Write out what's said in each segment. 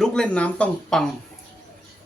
ลุกเล่นน้ำต้องปัง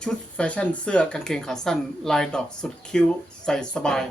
ชุดแฟชั่นเสื้อกางเกงขาสั้น ลายดอกสุดคิ้ว ใส่สบาย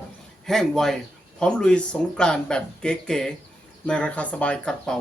แห้งไว พร้อมลุยสงกรานแบบเก๋ๆ ในราคาสบายกระเป๋า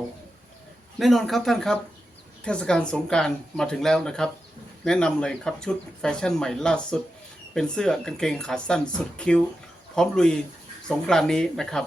แน่นอนครับท่านครับ เทศกาลสงกรารมาถึงแล้วนะครับ แนะนำเลยครับชุดแฟชั่นใหม่ล่าสุด เป็นเสื้อกางเกงขาสั้นสุดคิ้ว พร้อมลุยสงกรานนี้นะครับ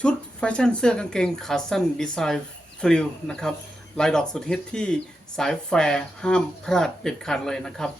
ชุดแฟชั่นเสื้อกางเกงขาสั้นดีไซน์ฟลิวนะครับ ลายดอกสุดฮิตที่สายแฟร์ห้ามพลาดเด็ดขาดเลยนะครับ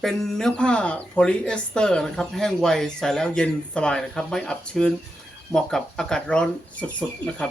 เป็นเนื้อผ้าโพลีเอสเตอร์นะครับ แห้งไวใส่แล้วเย็นสบายนะครับ ไม่อับชื้น เหมาะกับอากาศร้อนสุดๆนะครับ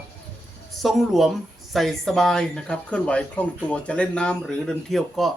ทรงหลวมใส่สบายนะครับ เคลื่อนไหวคล่องตัวจะเล่นน้ำหรือเดินเที่ยวก็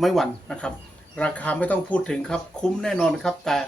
ไม่หวั่นนะครับ ราคาไม่ต้องพูดถึงครับ คุ้มแน่นอนครับ แต่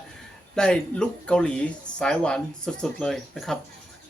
ได้ลุกเกาหลีสายหวานสุดๆเลยนะครับ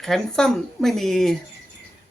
แขนสั้นไม่มี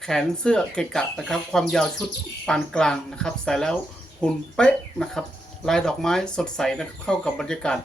แขนเสื้อเกะกะนะครับ ความยาวชุดปานกลางนะครับ ใส่แล้วหุ่นเป๊ะนะครับ ลายดอกไม้สดใสนะครับเข้ากับบรรยากาศ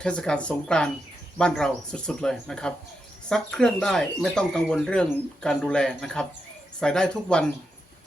เทศกาลสงกรานต์บ้านเราสุดๆเลยนะครับซักเครื่องได้ไม่ต้องกังวลเรื่องการดูแลนะครับ ใส่ได้ทุกวัน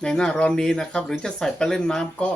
ในหน้าร้อนนี้นะครับ หรือจะใส่ไปเล่นน้ำก็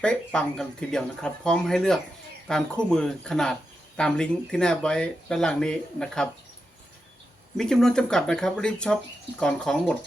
เป๊ะปังกันทีเดียวนะครับ พร้อมให้เลือกตามคู่มือขนาดตามลิงก์ที่แนบไว้ด้านล่างนี้นะครับ มีจำนวนจำกัดนะครับรีบช็อปก่อนของหมด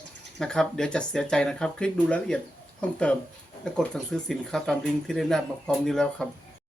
นะครับ เดี๋ยวจะเสียใจนะครับ คลิกดูรายละเอียดเพิ่มเติม และกดสั่งซื้อสินค้าตามลิงก์ที่ได้แนบมาพร้อมนี้แล้วครับ